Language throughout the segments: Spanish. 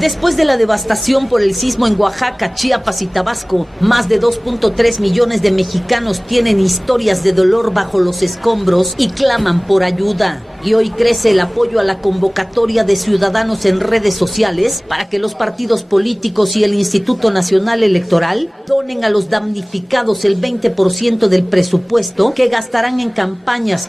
Después de la devastación por el sismo en Oaxaca, Chiapas y Tabasco, más de 2.3 millones de mexicanos tienen historias de dolor bajo los escombros y claman por ayuda. Y hoy crece el apoyo a la convocatoria de ciudadanos en redes sociales para que los partidos políticos y el Instituto Nacional Electoral donen a los damnificados el 20% del presupuesto que gastarán en campañas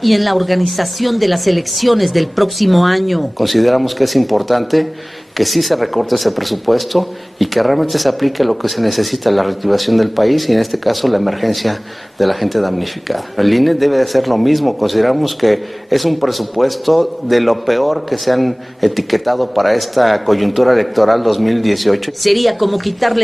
y en la organización de las elecciones del próximo año. Consideramos que es importante que sí se recorte ese presupuesto y que realmente se aplique lo que se necesita, la reactivación del país y en este caso la emergencia de la gente damnificada. El INE debe de hacer lo mismo, consideramos que es un presupuesto de lo peor que se han etiquetado para esta coyuntura electoral 2018. Sería como quitarle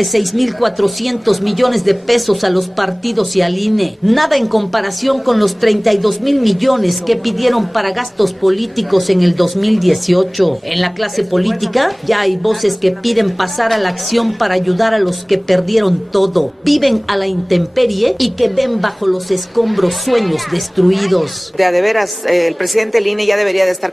6.400 millones de pesos a los partidos y al INE, nada en comparación con los 32 mil millones que pidieron para gastos políticos en el 2018. En la clase política ya hay voces que piden pasar a la acción para ayudar a los que perdieron todo, viven a la intemperie y que ven bajo los escombros sueños destruidos. De a de veras, eh, el presidente Line ya debería de estar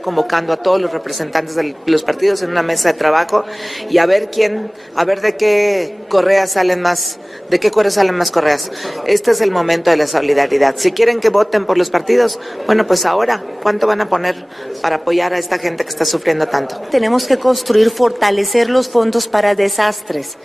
convocando a todos los representantes de los partidos en una mesa de trabajo y a ver quién, a ver de qué correas salen más, de qué correas salen más correas. Este es el momento de la solidaridad. Si quieren que voten por los partidos, bueno, pues ahora, ¿cuánto van a poner para apoyar a esta gente que está sufriendo tanto? Tenemos que construir fortalecer los fondos para desastres.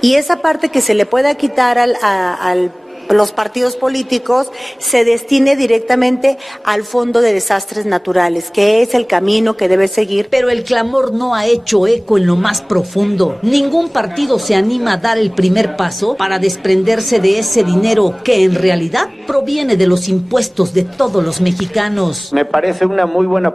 Y esa parte que se le pueda quitar al, al los partidos políticos se destine directamente al Fondo de Desastres Naturales, que es el camino que debe seguir. Pero el clamor no ha hecho eco en lo más profundo. Ningún partido se anima a dar el primer paso para desprenderse de ese dinero que en realidad proviene de los impuestos de todos los mexicanos. Me parece una muy buena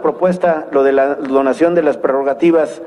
propuesta lo de la donación de las prerrogativas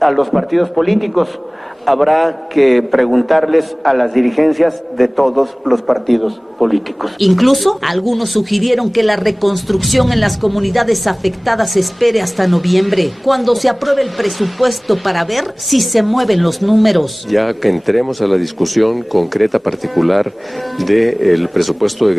a los partidos políticos habrá que preguntarles a las dirigencias de todos los partidos políticos. Incluso algunos sugirieron que la reconstrucción en las comunidades afectadas espere hasta noviembre, cuando se apruebe el presupuesto para ver si se mueven los números. Ya que entremos a la discusión concreta particular del presupuesto de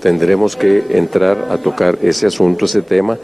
tendremos que entrar a tocar ese asunto, ese tema,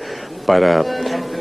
para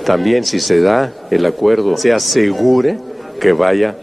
también si se da el acuerdo, se asegure que vaya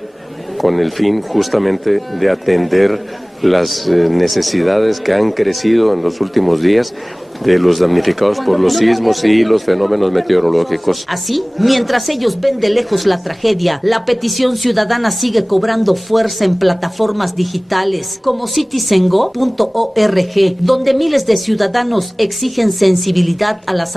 con el fin justamente de atender las eh, necesidades que han crecido en los últimos días de los damnificados por los sismos y los fenómenos meteorológicos. Así, mientras ellos ven de lejos la tragedia, la petición ciudadana sigue cobrando fuerza en plataformas digitales como citizengo.org, donde miles de ciudadanos exigen sensibilidad a las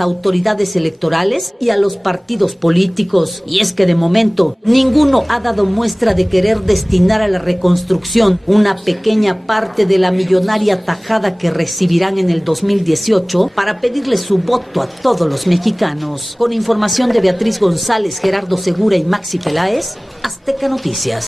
autoridades electorales y a los partidos políticos. Y es que de momento, ninguno ha dado muestra de querer destinar a la reconstrucción una pequeña parte de la millonaria tajada que recibirán en el 2018 para pedirle su voto a todos los mexicanos. Con información de Beatriz González, Gerardo Segura y Maxi Peláez, Azteca Noticias.